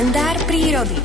kalendár prírody.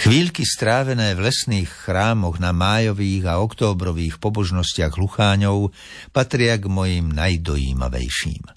Chvíľky strávené v lesných chrámoch na májových a októbrových pobožnostiach lucháňov patria k mojim najdojímavejším.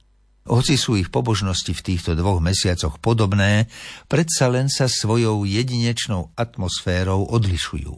Hoci sú ich pobožnosti v týchto dvoch mesiacoch podobné, predsa len sa svojou jedinečnou atmosférou odlišujú.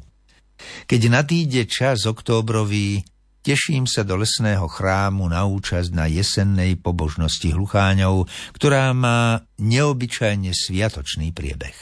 Keď nadíde čas októbrový, Teším sa do lesného chrámu na účasť na jesennej pobožnosti hlucháňov, ktorá má neobyčajne sviatočný priebeh.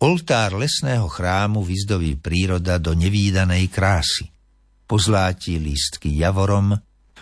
Oltár lesného chrámu vyzdoví príroda do nevýdanej krásy. Pozlátí lístky javorom,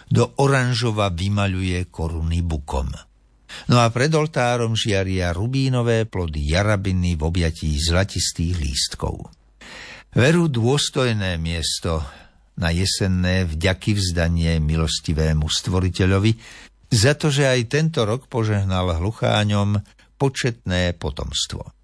do oranžova vymaľuje koruny bukom. No a pred oltárom žiaria rubínové plody jarabiny v objatí zlatistých lístkov. Veru dôstojné miesto, na jesenné vďaky vzdanie milostivému stvoriteľovi za to, že aj tento rok požehnal hlucháňom početné potomstvo.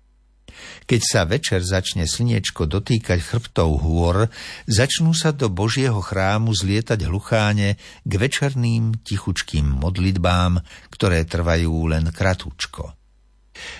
Keď sa večer začne slniečko dotýkať chrbtov hôr, začnú sa do Božieho chrámu zlietať hlucháne k večerným tichučkým modlitbám, ktoré trvajú len kratúčko.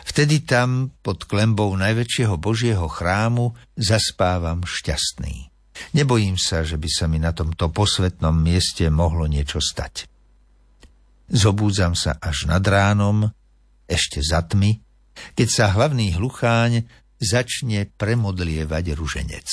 Vtedy tam, pod klembou najväčšieho Božieho chrámu, zaspávam šťastný. Nebojím sa, že by sa mi na tomto posvetnom mieste mohlo niečo stať. Zobúdzam sa až nad ránom, ešte za tmy, keď sa hlavný hlucháň začne premodlievať ruženec.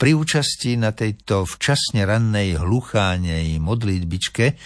Pri účasti na tejto včasne rannej hluchánej modlitbičke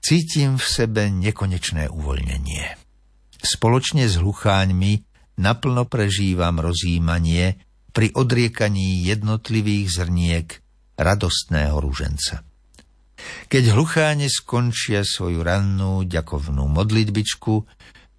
cítim v sebe nekonečné uvoľnenie. Spoločne s hlucháňmi naplno prežívam rozjímanie pri odriekaní jednotlivých zrniek radostného rúženca. Keď hlucháne skončia svoju rannú ďakovnú modlitbičku,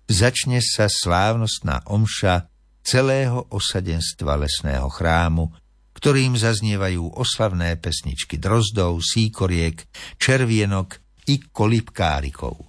začne sa slávnostná omša celého osadenstva lesného chrámu, ktorým zaznievajú oslavné pesničky drozdov, síkoriek, červienok i kolipkárikov.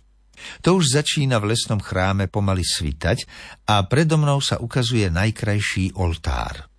To už začína v lesnom chráme pomaly svitať a predo mnou sa ukazuje najkrajší oltár.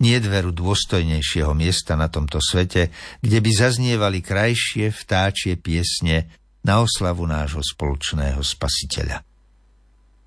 Nie dveru dôstojnejšieho miesta na tomto svete, kde by zaznievali krajšie vtáčie piesne na oslavu nášho spoločného spasiteľa.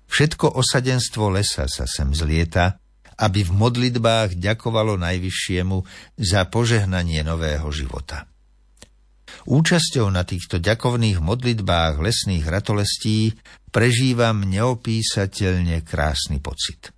Všetko osadenstvo lesa sa sem zlieta, aby v modlitbách ďakovalo Najvyššiemu za požehnanie nového života. Účasťou na týchto ďakovných modlitbách lesných ratolestí prežívam neopísateľne krásny pocit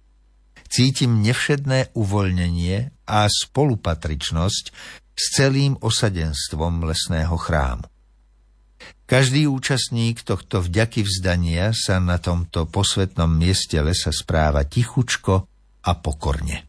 cítim nevšedné uvoľnenie a spolupatričnosť s celým osadenstvom lesného chrámu. Každý účastník tohto vďaky vzdania sa na tomto posvetnom mieste lesa správa tichučko a pokorne.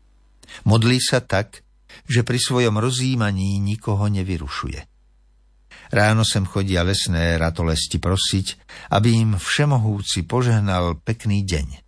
Modlí sa tak, že pri svojom rozjímaní nikoho nevyrušuje. Ráno sem chodia lesné ratolesti prosiť, aby im všemohúci požehnal pekný deň.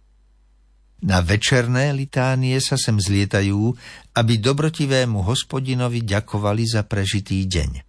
Na večerné litánie sa sem zlietajú, aby dobrotivému hospodinovi ďakovali za prežitý deň.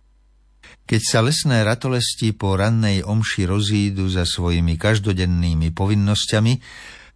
Keď sa lesné ratolesti po rannej omši rozídu za svojimi každodennými povinnosťami,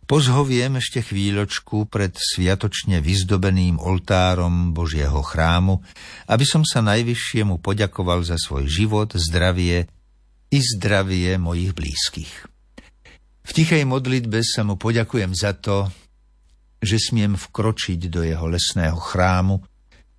pozhoviem ešte chvíľočku pred sviatočne vyzdobeným oltárom Božieho chrámu, aby som sa najvyššiemu poďakoval za svoj život, zdravie i zdravie mojich blízkych. V tichej modlitbe sa mu poďakujem za to, že smiem vkročiť do jeho lesného chrámu,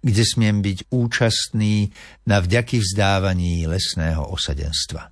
kde smiem byť účastný na vďaky vzdávaní lesného osadenstva.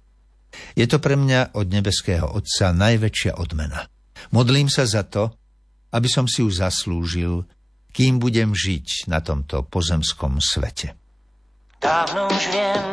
Je to pre mňa od nebeského Otca najväčšia odmena. Modlím sa za to, aby som si ju zaslúžil, kým budem žiť na tomto pozemskom svete. Dávno už viem,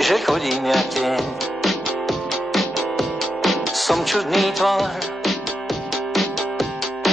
že chodím ja tieň som čudný tvor,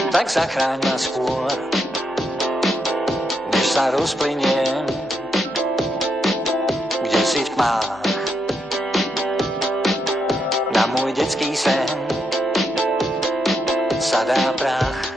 tak zachráň ma skôr, než sa rozplyniem, kde si v tmách. Na môj detský sen sa dá prach.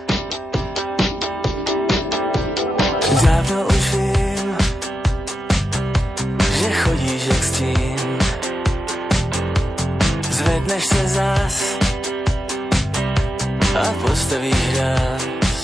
Dávno už viem, zvedneš sa zás a postavíš ráz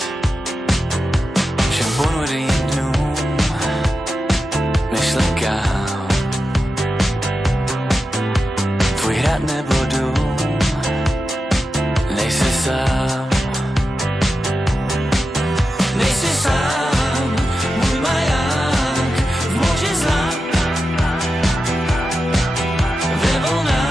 všem ponurým dnům myšlenkám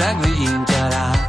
však vidím ťa rád.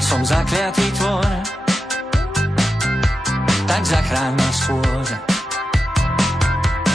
Som zakliatý tvor, tak zachráň ma skôr,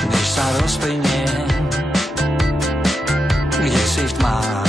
než sa rozplynie, kde si v tmách.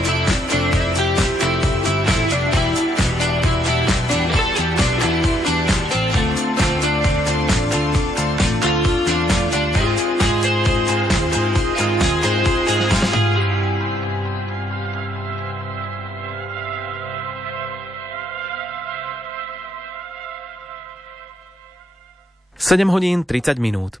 7 hodín 30 minút.